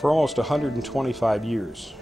For almost 125 years,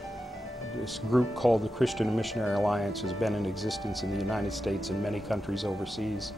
this group called the Christian Missionary Alliance has been in existence in the United States and many countries overseas.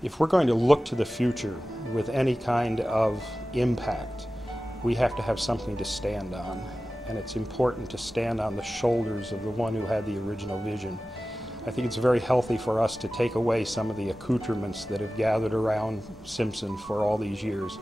If we're going to look to the future with any kind of impact, we have to have something to stand on. And it's important to stand on the shoulders of the one who had the original vision. I think it's very healthy for us to take away some of the accoutrements that have gathered around Simpson for all these years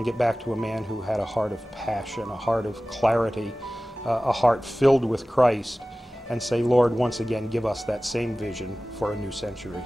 and get back to a man who had a heart of passion, a heart of clarity, uh, a heart filled with Christ, and say, Lord, once again, give us that same vision for a new century.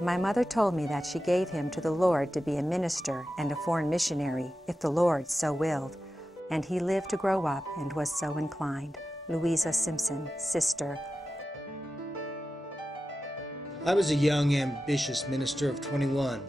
My mother told me that she gave him to the Lord to be a minister and a foreign missionary, if the Lord so willed. And he lived to grow up and was so inclined. Louisa Simpson, sister. I was a young, ambitious minister of 21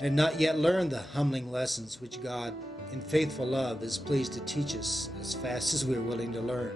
and not yet learned the humbling lessons which God, in faithful love, is pleased to teach us as fast as we are willing to learn.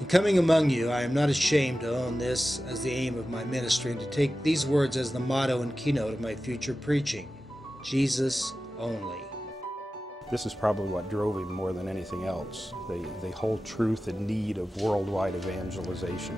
In coming among you, I am not ashamed to own this as the aim of my ministry and to take these words as the motto and keynote of my future preaching Jesus only. This is probably what drove him more than anything else. The, the whole truth and need of worldwide evangelization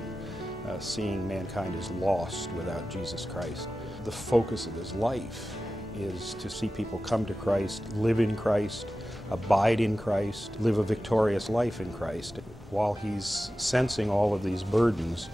uh, seeing mankind is lost without Jesus Christ. The focus of his life is to see people come to Christ, live in Christ, abide in Christ, live a victorious life in Christ. While he's sensing all of these burdens,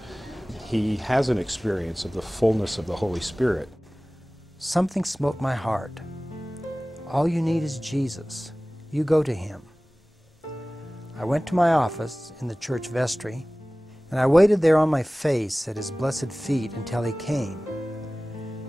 he has an experience of the fullness of the Holy Spirit. Something smote my heart. All you need is Jesus. You go to him. I went to my office in the church vestry and I waited there on my face at his blessed feet until he came.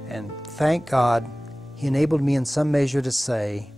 And thank God, he enabled me in some measure to say,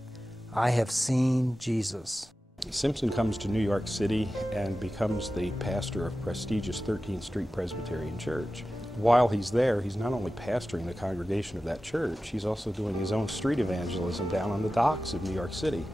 I have seen Jesus. Simpson comes to New York City and becomes the pastor of prestigious 13th Street Presbyterian Church. While he's there, he's not only pastoring the congregation of that church, he's also doing his own street evangelism down on the docks of New York City.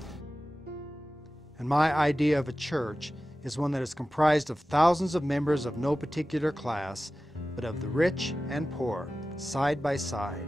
And my idea of a church is one that is comprised of thousands of members of no particular class, but of the rich and poor, side by side.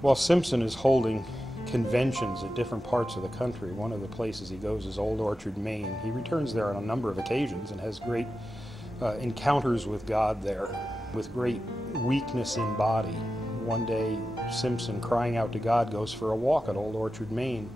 While Simpson is holding conventions at different parts of the country, one of the places he goes is Old Orchard, Maine. He returns there on a number of occasions and has great uh, encounters with God there, with great weakness in body. One day, Simpson, crying out to God, goes for a walk at Old Orchard, Maine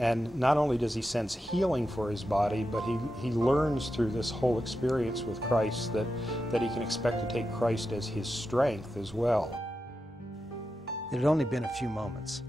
and not only does he sense healing for his body, but he, he learns through this whole experience with Christ that, that he can expect to take Christ as his strength as well. It had only been a few moments,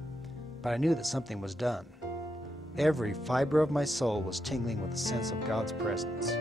but I knew that something was done. Every fiber of my soul was tingling with a sense of God's presence.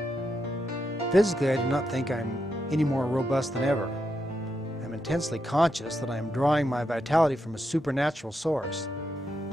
Physically, I do not think I'm any more robust than ever. I'm intensely conscious that I am drawing my vitality from a supernatural source.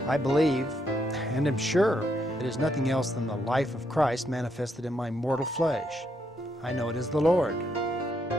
I believe and am sure it is nothing else than the life of Christ manifested in my mortal flesh. I know it is the Lord.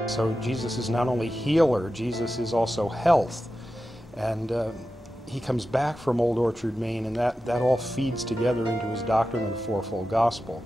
So Jesus is not only healer, Jesus is also health. And uh, he comes back from Old Orchard, Maine, and that, that all feeds together into his doctrine of the fourfold gospel.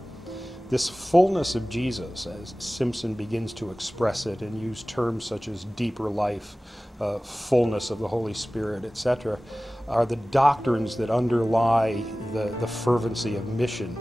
This fullness of Jesus, as Simpson begins to express it and use terms such as deeper life, uh, fullness of the Holy Spirit, etc., are the doctrines that underlie the, the fervency of mission,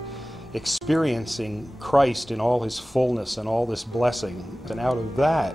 experiencing Christ in all his fullness and all this blessing. And out of that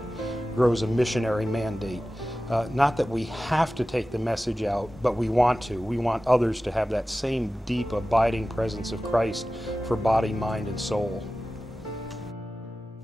grows a missionary mandate. Uh, not that we have to take the message out, but we want to. We want others to have that same deep, abiding presence of Christ for body, mind, and soul.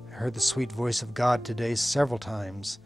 I heard the sweet voice of God today several times,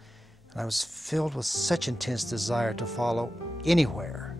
and I was filled with such intense desire to follow anywhere.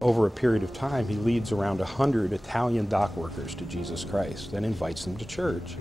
Over a period of time, he leads around 100 Italian dock workers to Jesus Christ and invites them to church.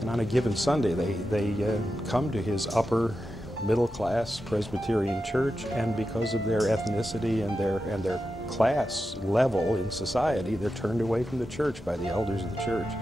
And on a given Sunday, they, they uh, come to his upper middle class Presbyterian church, and because of their ethnicity and their, and their class level in society, they're turned away from the church by the elders of the church.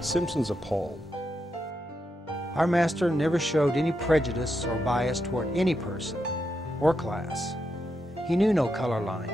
Simpson's appalled. Our Master never showed any prejudice or bias toward any person or class. He knew no color line,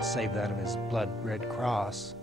save that of his blood red cross.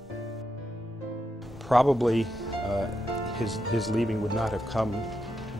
Probably uh, his, his leaving would not have come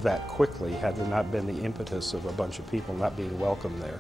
that quickly had there not been the impetus of a bunch of people not being welcome there.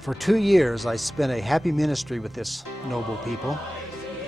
For two years, I spent a happy ministry with this noble people.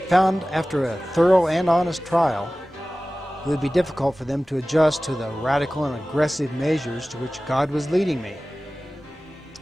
Found after a thorough and honest trial, it would be difficult for them to adjust to the radical and aggressive measures to which God was leading me.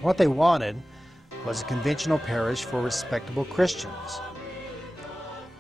What they wanted was a conventional parish for respectable Christians.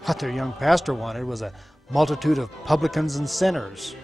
What their young pastor wanted was a multitude of publicans and sinners.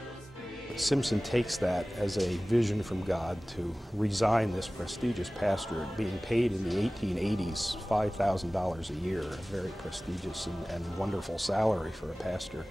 Simpson takes that as a vision from God to resign this prestigious pastorate, being paid in the 1880s $5,000 a year, a very prestigious and, and, wonderful salary for a pastor,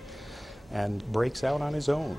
and breaks out on his own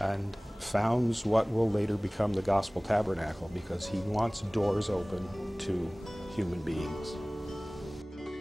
and founds what will later become the Gospel Tabernacle because he wants doors open to human beings.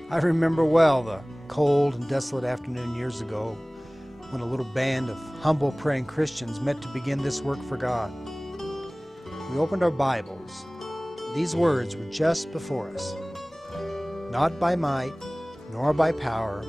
I remember well the cold and desolate afternoon years ago when a little band of humble praying Christians met to begin this work for God. We opened our Bibles. These words were just before us Not by might, nor by power,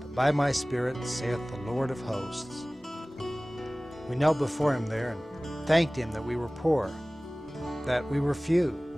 but by my Spirit, saith the Lord of hosts. We knelt before him there and thanked him that we were poor, that we were few,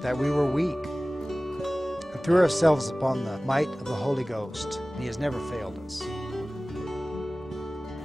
that we were weak, and threw ourselves upon the might of the Holy Ghost. He has never failed us.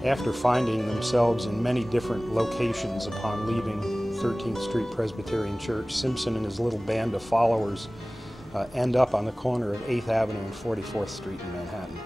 After finding themselves in many different locations upon leaving 13th Street Presbyterian Church, Simpson and his little band of followers uh, end up on the corner of 8th Avenue and 44th Street in Manhattan.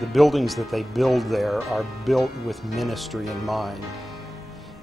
The buildings that they build there are built with ministry in mind.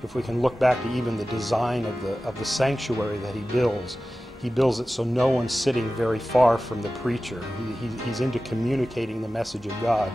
If we can look back to even the design of the, of the sanctuary that he builds, he builds it so no one's sitting very far from the preacher. He, he, he's into communicating the message of God.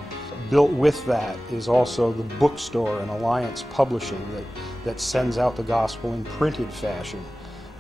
Built with that is also the bookstore and Alliance Publishing that, that sends out the gospel in printed fashion.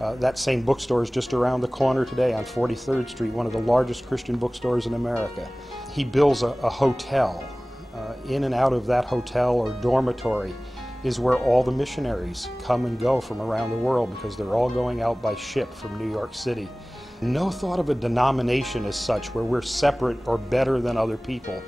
Uh, that same bookstore is just around the corner today on 43rd Street, one of the largest Christian bookstores in America. He builds a, a hotel. Uh, in and out of that hotel or dormitory is where all the missionaries come and go from around the world because they're all going out by ship from New York City. No thought of a denomination as such where we're separate or better than other people,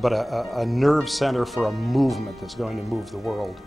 but a, a, nerve center for a movement that's going to move the world.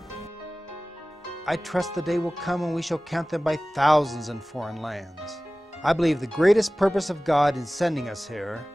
I trust the day will come when we shall count them by thousands in foreign lands. I believe the greatest purpose of God in sending us here,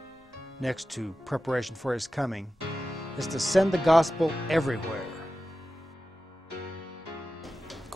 next to preparation for His coming, is to send the gospel everywhere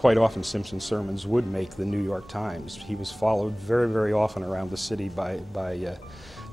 quite often Simpson's sermons would make the New York Times. He was followed very, very often around the city by, by uh,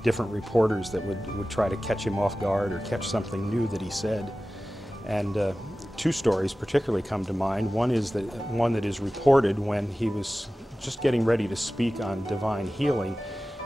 different reporters that would, would try to catch him off guard or catch something new that he said. And uh, two stories particularly come to mind. One is that one that is reported when he was just getting ready to speak on divine healing.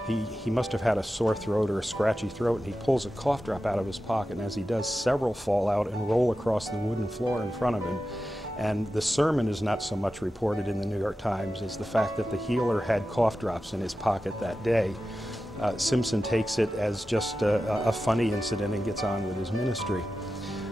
He, he must have had a sore throat or a scratchy throat, and he pulls a cough drop out of his pocket, and as he does, several fall out and roll across the wooden floor in front of him. And the sermon is not so much reported in the New York Times as the fact that the healer had cough drops in his pocket that day. Uh, Simpson takes it as just a, a, funny incident and gets on with his ministry.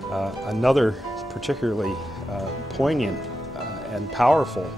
Uh, another particularly uh, poignant uh, and powerful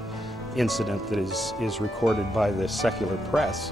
incident that is, is recorded by the secular press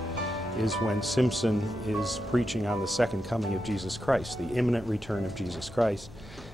is when Simpson is preaching on the second coming of Jesus Christ, the imminent return of Jesus Christ.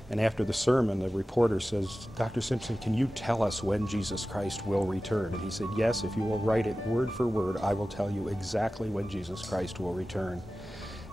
And after the sermon, the reporter says, Dr. Simpson, can you tell us when Jesus Christ will return? And he said, Yes, if you will write it word for word, I will tell you exactly when Jesus Christ will return.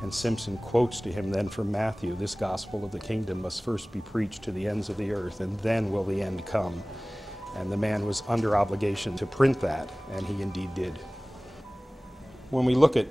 And Simpson quotes to him then from Matthew, This gospel of the kingdom must first be preached to the ends of the earth, and then will the end come. And the man was under obligation to print that, and he indeed did. When we look at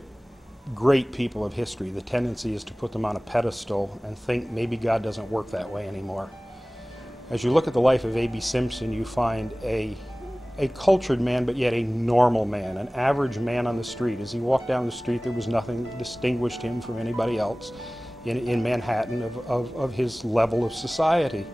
great people of history, the tendency is to put them on a pedestal and think maybe God doesn't work that way anymore. As you look at the life of A.B. Simpson, you find a, a cultured man, but yet a normal man, an average man on the street. As he walked down the street, there was nothing that distinguished him from anybody else in, in Manhattan of, of, of his level of society.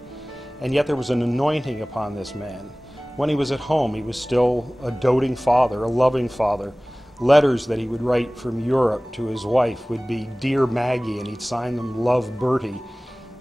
And yet there was an anointing upon this man. When he was at home, he was still a doting father, a loving father, letters that he would write from Europe to his wife would be Dear Maggie, and he'd sign them Love Bertie.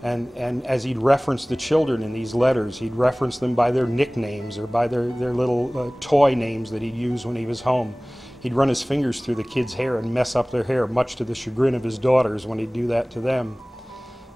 And, and as he'd reference the children in these letters, he'd reference them by their nicknames or by their, their little uh, toy names that he'd use when he was home. He'd run his fingers through the kids' hair and mess up their hair, much to the chagrin of his daughters when he'd do that to them.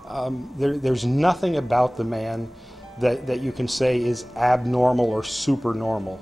Um, there, there's nothing about the man that, that you can say is abnormal or supernormal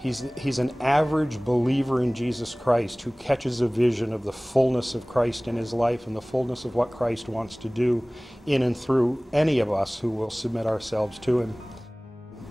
He's, he's an average believer in Jesus Christ who catches a vision of the fullness of Christ in his life and the fullness of what Christ wants to do in and through any of us who will submit ourselves to him.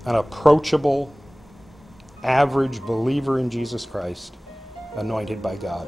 An approachable, average believer in Jesus Christ, anointed by God.